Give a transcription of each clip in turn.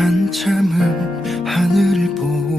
한참을 하늘을 보고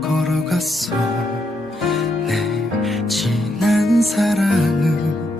걸어갔어. 내 지난 사랑은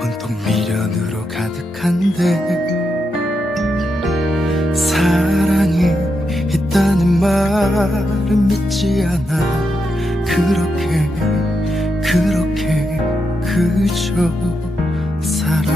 온통 미련으로 가득한데 사랑이 있다는 말은 믿지 않아. 그렇게 그렇게 그저 살아.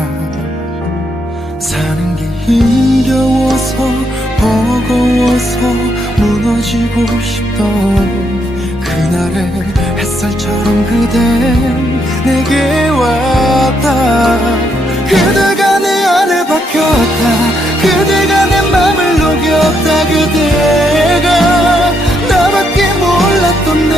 사는 게 힘겨워서 버거워서 무너지고 싶던 그날의 햇살처럼 그댄 내게 왔다. 그대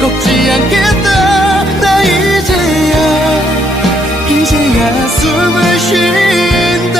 꺾지 않겠다. 나 이제야 이제야 숨을 쉰다.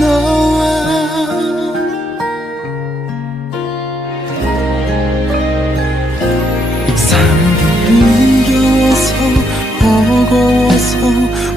너와 게 힘겨워서 버거워서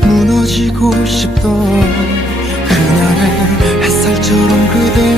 무너지고 싶던 그날의 햇살처럼 그대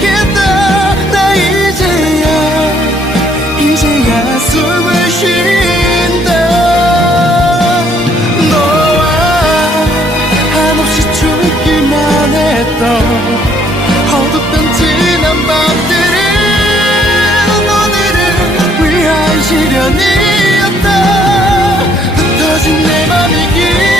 꺾